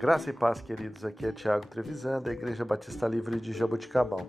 Graça e paz, queridos. Aqui é Tiago Trevisan, da Igreja Batista Livre de Jaboticabal.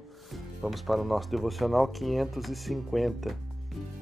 Vamos para o nosso devocional 550.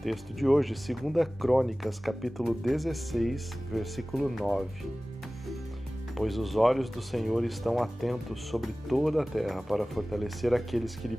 Texto de hoje, 2 Crônicas, capítulo 16, versículo 9. Pois os olhos do Senhor estão atentos sobre toda a terra para fortalecer aqueles que lhe,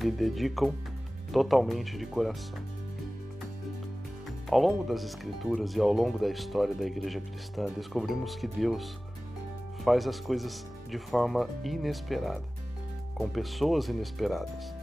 lhe dedicam totalmente de coração. Ao longo das Escrituras e ao longo da história da Igreja Cristã, descobrimos que Deus faz as coisas de forma inesperada, com pessoas inesperadas.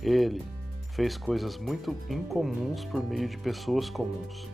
Ele fez coisas muito incomuns por meio de pessoas comuns.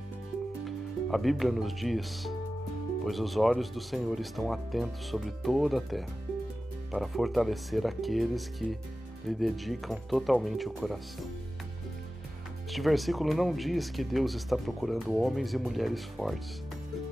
A Bíblia nos diz: Pois os olhos do Senhor estão atentos sobre toda a terra, para fortalecer aqueles que lhe dedicam totalmente o coração. Este versículo não diz que Deus está procurando homens e mulheres fortes,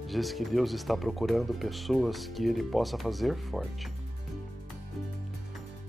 diz que Deus está procurando pessoas que ele possa fazer forte.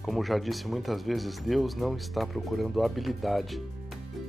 Como já disse muitas vezes, Deus não está procurando habilidade,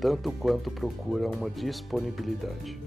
tanto quanto procura uma disponibilidade.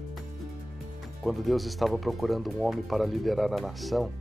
Quando Deus estava procurando um homem para liderar a nação,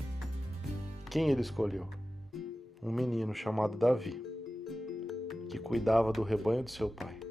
quem ele escolheu? Um menino chamado Davi, que cuidava do rebanho de seu pai.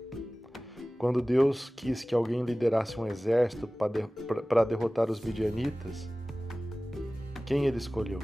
Quando Deus quis que alguém liderasse um exército para derrotar os midianitas, quem ele escolheu?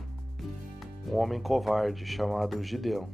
Um homem covarde chamado Gideão.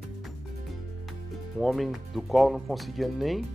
Um homem do qual não conseguia nem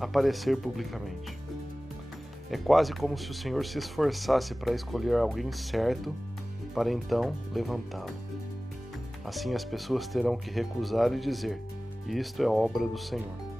aparecer publicamente. É quase como se o Senhor se esforçasse para escolher alguém certo para então levantá-lo. Assim as pessoas terão que recusar e dizer: Isto é obra do Senhor.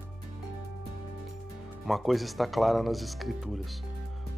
Uma coisa está clara nas Escrituras: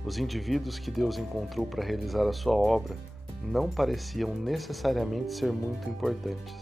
os indivíduos que Deus encontrou para realizar a sua obra não pareciam necessariamente ser muito importantes.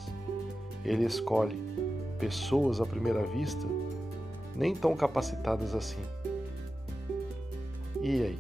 Ele escolhe pessoas à primeira vista nem tão capacitadas assim. E aí?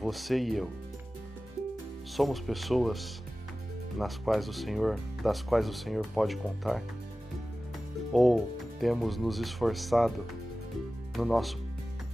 Você e eu somos pessoas nas quais o Senhor, das quais o Senhor pode contar? Ou temos nos esforçado no nosso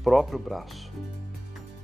próprio braço,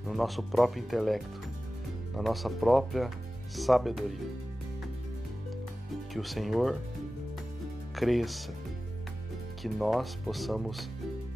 no nosso próprio intelecto, na nossa própria sabedoria. Que o Senhor cresça, que nós possamos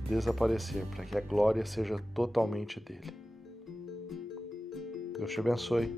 desaparecer, para que a glória seja totalmente dele. Deus te abençoe.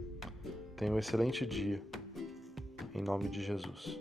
Tenha um excelente dia. Em nome de Jesus.